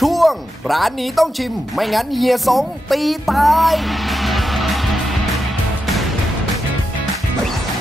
ช่วง ร้านนี้ต้องชิมไม่งั้นเฮียสงตีตาย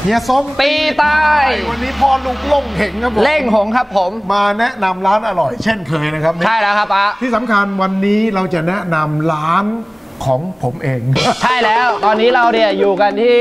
เฮียสงตีตายวันนี้พ่อลูกล่งเหงครับผมเล่งหงครับผม มาแนะนำร้านอร่อยเช่นเคยนะครับใช่แล้วครับป้าที่สำคัญวันนี้เราจะแนะนำร้านของผมเอง ใช่แล้ว ตอนนี้เราเนี่ยอยู่กันที่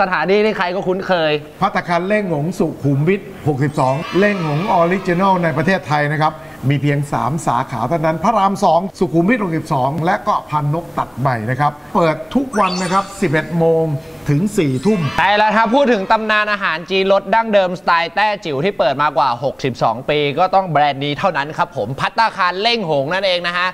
สถานที่ที่ใครก็คุ้นเคย พัตตาคารเล่งหงสุขุมวิท62 เล่งหงษ์ original ในประเทศไทยนะครับ มีเพียง 3 สาขาเท่านั้น พระราม 2 สุขุมวิท62 และก็พรานนกตัดใหม่นะครับ เปิดทุกวันนะครับ 11 โมง ถึง4ทุ่มใช่แล้วครับพูดถึงตำนานอาหารจีนรสดั้งเดิมสไตล์แต้จิ๋วที่เปิดมากว่า 62 ปี ก็ต้องแบรนด์นี้เท่านั้นครับผมภัตตาคารเล่งหงษ์นั่นเองนะฮะ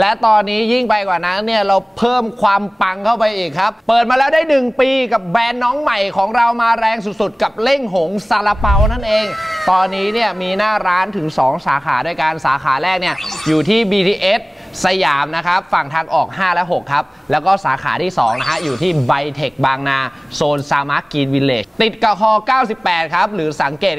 และตอนนี้ยิ่งไปกว่านั้นเนี่ยเราเพิ่มความปังเข้าไปอีกครับ เปิดมาแล้วได้ 1 ปีกับแบรนด์น้องใหม่ของเรามาแรงสุดๆ กับเล่งหงษ์ซาลาเปานั่นเอง ตอนนี้เนี่ยมีหน้าร้านถึง 2 สาขาด้วยกันสาขาแรกเนี่ยอยู่ที่ BTS สยามนะครับ ฝั่งทางออก 5 และ 6 ครับ แล้วก็สาขาที่ 2 นะฮะ อยู่ที่ไบเทคบางนา โซนซามาร์กินวิลเลจติดกับฮอ98 ครับ หรือสังเกต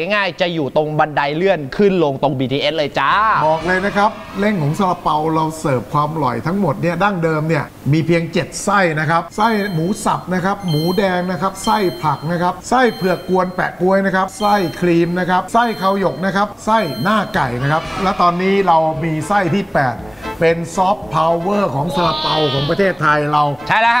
ง่ายๆ จะอยู่ตรงบันไดเลื่อนขึ้นลงตรง BTS เลยจ้า บอกเลยนะครับ เล่งหงษ์ซาลาเปาเราเสิร์ฟความอร่อยทั้งหมดเนี่ยดั้งเดิมเนี่ยมีเพียง 7 ไส้นะครับ ไส้หมูสับนะครับหมูแดงนะครับไส้ผักนะครับไส้เผือกกวนแปะก๊วยนะครับไส้ครีมนะครับไส้ข้าวหยกนะครับไส้หน้าไก่นะครับและตอนนี้เรามีไส้ที่ 8 เป็นซอฟต์พาวเวอร์ของซาลาเปาของประเทศไทยเรา ใช่แล้วฮ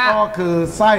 ะ ก็คือไส้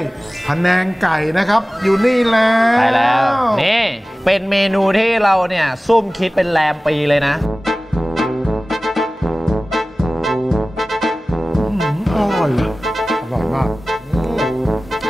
พะแนงไก่นะครับ อยู่นี่แล้ว ใช่แล้ว นี่ เป็นเมนูที่เราเนี่ยซุ่มคิดเป็นแรมปีเลยนะ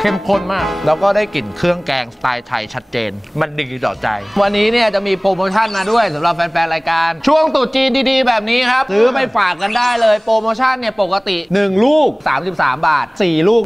เข้มข้นมาก แล้วก็ได้กลิ่นเครื่องแกงสไตล์ไทยชัดเจน มันดีต่อใจ วันนี้เนี่ยจะมีโปรโมชั่นมาด้วยสำหรับแฟนๆรายการ ช่วงตรุษจีนดีๆ แบบนี้ครับซื้อไปฝากกันได้เลยโปรโมชั่นเนี่ยปกติ 1 ลูก 33 บาท 4 ลูก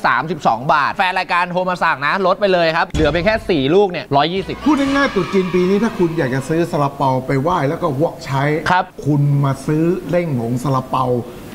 132 บาท แฟนรายการโทรมาสั่งนะลดไปเลยครับเหลือไปแค่ 4 ลูกเนี่ย120 พูดง่ายๆตรุษจีนปีนี้ถ้าคุณอยากจะซื้อซาลาเปาไปไหว้แล้วก็วอกใช้ครับ คุณมาซื้อเล่งหงซาลาเปา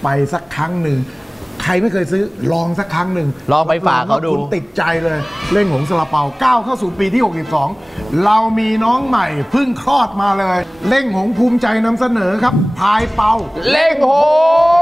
ไปสักครั้งหนึ่งใค รไม่เคยซื้อลองสักครั้งหนึ่งลองไปฝากเขาดู คุณติดใจเลยเล่งหงซาลาเปาก้าวเข้าสู่ปีที่ 62 เรามีน้องใหม่เพิ่งคลอดมาเลย เล่งหงภูมิใจนำเสนอครับพายเปาเล่งห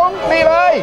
งนี่เลย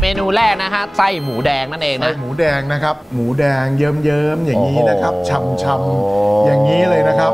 เมนูแรกนะฮะไส้หมูแดงนั่นเองไส้นะหมูแดงนะครับ หมูแดงเยิ้มๆอย่างนี้นะครับโอ้โหช่ำๆอย่างนี้เลยนะครับ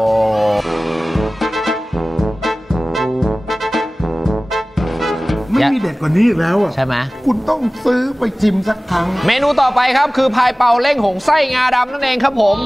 ไม่มีเด็ดกว่านี้อีกแล้วอะใช่ไหมคุณต้องซื้อไปชิมสักครั้ง เมนูต่อไปครับคือพายเปาเล่งหงไส้งาดำนั่นเองครับผม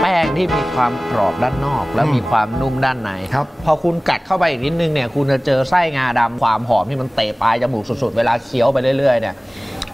แป้งที่มีความกรอบด้านนอก แล้วอืมมีความนุ่มด้านในครับ พอคุณกัดเข้าไปอีกนิดนึงเนี่ย คุณจะเจอไส้งาดำความหอมที่มันเตะปลายจมูกสุดๆ เวลาเคี้ยวไปเรื่อยๆเนี่ย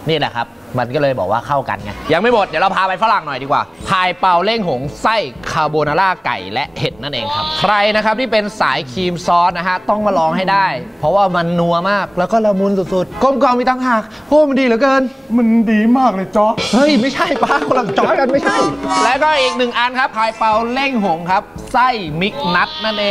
นี่แหละครับ มันก็เลยบอกว่าเข้ากันไงยังไม่หมด เดี๋ยวเราพาไปฝรั่งหน่อยดีกว่า พายเปาเล่งหงไส้คาโบนาร่าไก่และเห็ดนั่นเองครับ ใครนะครับที่เป็นสายครีมซอสนะฮะ ต้องมาลองให้ได้ เพราะว่ามันนัวมากแล้วก็ละมุนสุดๆกลมกล่อมมีตั้งหากโอ้มันดีเหลือเกิน มันดีมากเลยจ๊อเฮ้ย ไม่ใช่ป้าคนละจอยกันไม่ใช่ แล้วก็อีกหนึ่งอันครับพายเปาเล่งหงครับไส้มิกนัทนั่นเอ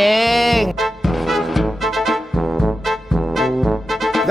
ง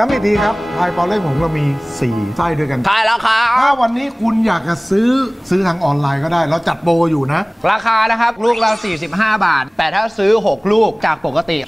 ย้ำอีกทีครับพายเปาเล่งหงเรามี 4 ไส้ด้วยกันใช่แล้วครัถ้าบวันนี้คุณอยากจะซื้อซื้อทางออนไลน์ก็ได้ เราจัดโปรอยู่นะ ราคานะครับ ลูกละ45 บาท แต่ถ้าซื้อ 6 ลูกจากปกติ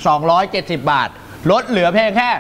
270 บาท ลดเหลือเพียงแค่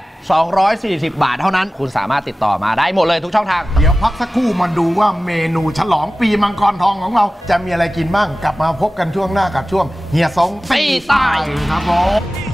240 บาทเท่านั้น คุณสามารถติดต่อมาได้หมดเลยทุกช่องทาง เดี๋ยวพักสักครู่มาดูว่าเมนูฉลองปีมังกรทองของเรา จะมีอะไรกินบ้าง กลับมาพบกันช่วงหน้ากับช่วงเฮียซงตีตายครับผม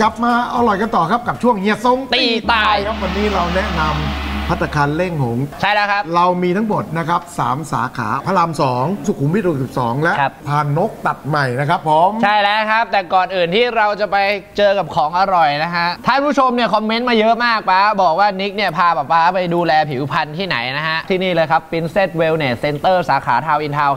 กลับมาอร่อยกันต่อครับกับช่วงเฮียซงตีตายครับวันนี้เราแนะนำพัตตาคารเล่งหง ใช่แล้วครับ เรามีทั้งหมดนะครับสามสาขาพระรามสองสุขุมวิท62 และครับ พานนกตัดใหม่นะครับผมใช่แล้วครับ แต่ก่อนอื่นที่เราจะไปเจอกับของอร่อยนะฮะท่านผู้ชมเนี่ยคอมเมนต์มาเยอะมากป้าบอกว่านิกเนี่ยพาป้าป้าไปดูแลผิวพรรณที่ไหนนะฮะ ที่นี่เลยครับ Princess Wellness Center สาขา Town in Town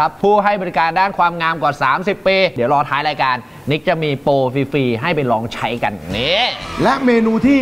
ครับ ผู้ให้บริการด้านความงามกว่า 30 ปี เดี๋ยวรอท้ายรายการ นิกจะมีโปรฟรีๆให้ไปลองใช้กันนี่และเมนูที่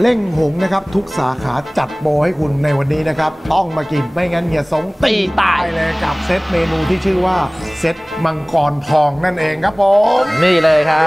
เล่งหงษ์นะครับ ทุกสาขาจัดโปรให้คุณในวันนี้นะครับ ต้องมากินไม่งั้นเฮียซ้งตีตายเลยกับเซตเมนูที่ชื่อว่าเซตมังกรทองนั่นเองครับผมนี่เลยครั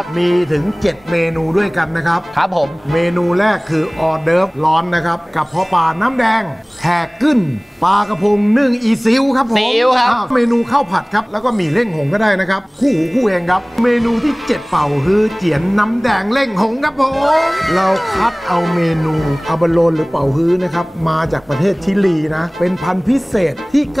บมีถึง 7 เมนูด้วยกันนะครับครับผมเมนูแรกคือออเดิร์ฟร้อนนะครับกระเพาะปลาน้ำแดงแฮ่กึ๊นปลากระพงนึ่งอีซิวครับผมซีอิ๊วครับอ่าเมนูข้าวผัดครับแล้วก็หมี่เล่งหงษ์ก็ได้นะครับคู่หูคู่เฮงครับ เมนูที่ 7 เป๋าฮื้อเจี๋ยนน้ำแดงเล่งหงษ์ครับผม เราคัดเอาเมนูอาบาโลนหรือเป่าฮื้อนะครับ มาจากประเทศชิลีนะ เป็นพันธุ์พิเศษที่ใก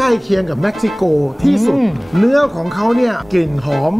ล้เคียงกับเม็กซิโกที่สุด เนื้อของเขาเนี่ยกลิ่นหอม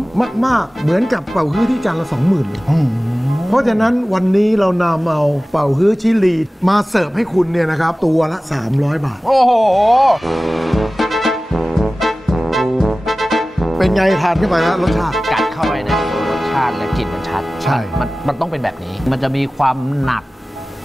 มาก ๆ เหมือนกับเป่าฮื้อที่จานละ20,000เพราะฉะนั้นวันนี้เรานำเอาเป่าฮื้อชิลี มาเสิร์ฟให้คุณเนี่ยนะครับ ตัวละ 300 บาท โอ้โห เป็นไงทานขึ้นไปแล้วรสชาติกัด เข้าไปเนี่ยรสชาติและกลิ่นมันชัดใช่ มันมันต้องเป็นแบบนี้ มันจะมีความหนัก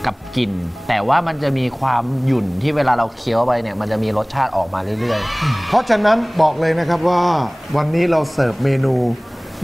กับกลิ่น แต่ว่ามันจะมีความหยุ่นที่เวลาเราเคี้ยวไปเนี่ยมันจะมีรสชาติออกมาเรื่อยเพราะฉะนั้นบอกเลยนะครับว่าวันนี้เราเสิร์ฟเมนู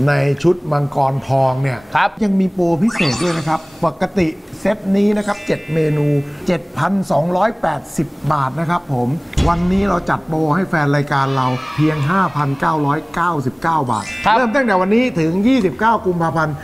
ในชุดมังกรทองเนี่ยครับยังมีโปรพิเศษด้วยนะครับ ปกติเซตนี้นะครับ 7 เมนู 7,280 บาทนะครับผม วันนี้เราจัดโปรให้แฟนรายการเราเพียง 5,999 บาทครับเริ่มตั้งแต่วันนี้ถึง 29 กุมภาพันธ์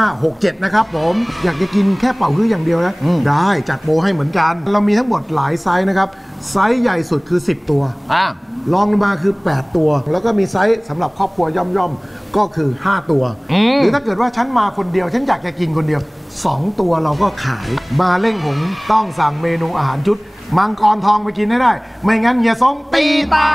2567 นะครับผม อยากจะกินแค่เป๋าฮื้ออย่างเดียวนะได้จัดโปรให้เหมือนกัน เรามีทั้งหมดหลายไซส์นะครับ ไซส์ใหญ่สุดคือ 10 ตัวๆอะ รองลงมาคือ 8 ตัว แล้วก็มีไซส์สำหรับครอบครัวย่อมๆ ก็คือ 5 ตัวอืมหรือถ้าเกิดว่าฉันมาคนเดียว ฉันอยากจะกินคนเดียว 2 ตัวเราก็ขายมาเล่งหงษ์ต้องสั่งเมนูอาหารชุด มังกรทองไปกินให้ได้ ไม่งั้นเฮียซ้งตีตา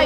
ย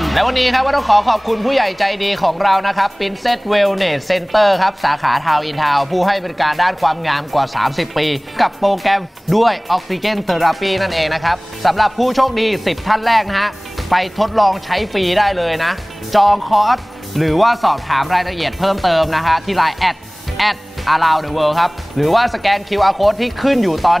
และวันนี้ครับก็ต้องขอขอบคุณผู้ใหญ่ใจดีของเรานะครับ Princess Wellness Center ครับ สาขา Town in Town ผู้ให้บริการด้านความงามกว่า 30 ปี กับโปรแกรมด้วย oxygen therapy นั่นเองนะครับสำหรับผู้โชคดี 10 ท่านแรกนะฮะ ไปทดลองใช้ฟรีได้เลยนะ จองคอร์สหรือว่าสอบถามรายละเอียดเพิ่มเติมนะฮะที่ LINE add at around the world ครับ หรือว่าสแกน QR code ที่ขึ้นอยู่ตอน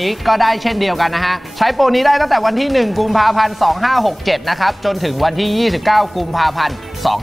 นี้ก็ได้เช่นเดียวกันนะฮะ ใช้โปรนี้ได้ตั้งแต่วันที่ 1 กุมภาพันธ์ 2567 นะครับ จนถึงวันที่ 29 กุมภาพันธ์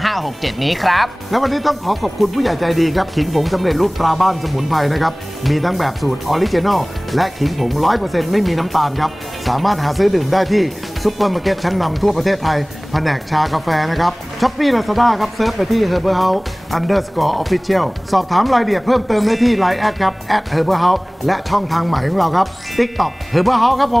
2567 นี้ครับ แล้ววันนี้ต้องขอขอบคุณผู้ใหญ่ใจดีครับ ขิงผงสำเร็จรูปตราบ้านสมุนไพรนะครับ มีทั้งแบบสูตร original และขิงผง 100%ไม่มีน้ำตาลครับ สามารถหาซื้อดื่มได้ที่ ซุปเปอร์มาร์เก็ตชั้นนำทั่วประเทศไทย แผนกชากาแฟนะครับ Shopee Lazada ครับ search ไปที่ Herbal House underscore official สอบถามรายละเอียดเพิ่มเติมได้ที่ Line แอดครับ at Herbal House และช่องทางใหม่ของเราครับ TikTok Herbal House ครับผ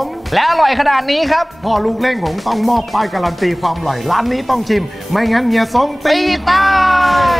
ม และอร่อยขนาดนี้ครับพ่อลูกเล่งผมต้องมอบป้ายการันตีความอร่อยร้านนี้ต้องชิม ไม่งั้นเฮียซงตีตีตาย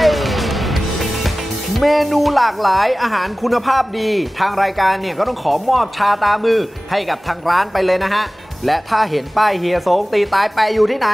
เมนูหลากหลายอาหารคุณภาพดี ทางรายการเนี่ยก็ต้องขอมอบชาตามือให้กับทางร้านไปเลยนะฮะ และถ้าเห็นป้ายเฮียสงตีตายแปะอยู่ที่ไหน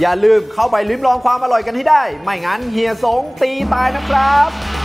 อย่าลืมเข้าไปลิ้มลองความอร่อยกันให้ได้ ไม่งั้นเฮียสงตีตายนะครับ